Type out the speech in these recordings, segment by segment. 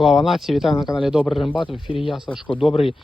Слава нації, вітаю на каналі Добрий Рембат. В ефірі я Сашко Добрий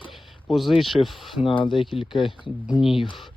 позичив на декілька днів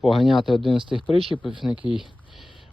поганяти один з тих причіпів, на який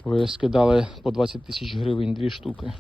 ви скидали по 20 тисяч гривень дві штуки.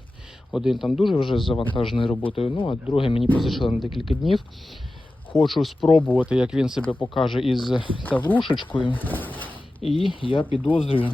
Один там дуже вже завантажений роботою, ну а другий мені позичили на декілька днів. Хочу спробувати, як він себе покаже із таврушечкою. І я підозрюю,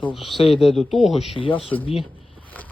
то все йде до того, що я собі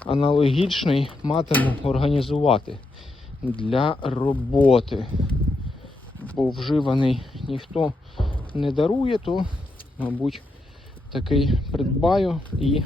аналогічний матиму організувати для роботи. Бо вживаний ніхто не дарує, то, мабуть, такий придбаю і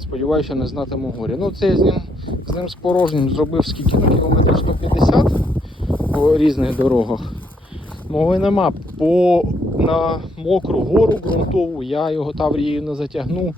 сподіваюся, не знатиму горя. Ну, це я з ним, з ним з порожнім зробив скільки на кілометрів 150 по різних дорогах. Мови нема. По на мокру гору ґрунтову я його таврією не затягну,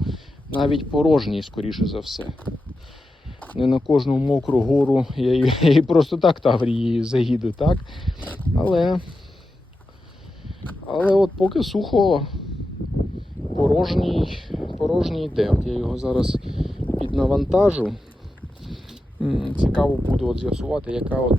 навіть порожній, скоріше за все. Не на кожну мокру гору я її, просто так таврією заїду, так? Але, але от поки сухо порожній, порожній йде. От я його зараз піднавантажу. Цікаво буде от з'ясувати, яка от,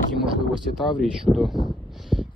які можливості Таврії щодо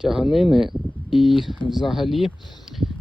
тяганини. І взагалі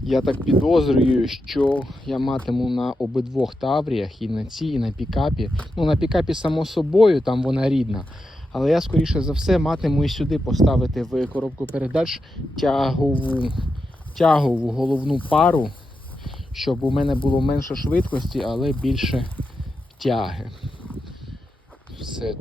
я так підозрюю, що я матиму на обидвох Тавріях, і на цій, і на пікапі. Ну, на пікапі, само собою, там вона рідна. Але я, скоріше за все, матиму і сюди поставити в коробку передач тягову, тягову головну пару, щоб у мене було менше швидкості, але більше тяги. Все.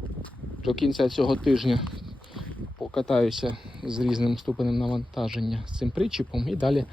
До кінця цього тижня покатаюся з різним ступенем навантаження з цим причіпом і далі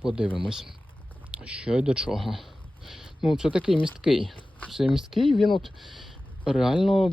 подивимось, що і до чого. Ну, це такий місткий. Це місткий, він от реально.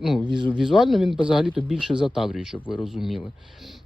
Ну, візу- візуально він взагалі-то більше за Таврію, щоб ви розуміли.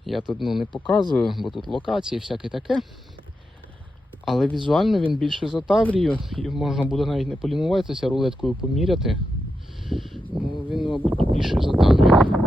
Я тут ну, не показую, бо тут локації, всяке таке. Але візуально він більше за Таврію, і можна буде навіть не полінуватися, рулеткою поміряти. Ну, він, мабуть, більше за Таврію.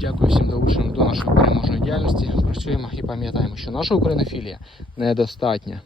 Дякую всім долученим до нашої переможної діяльності. Працюємо і пам'ятаємо, що наша українофілія недостатня.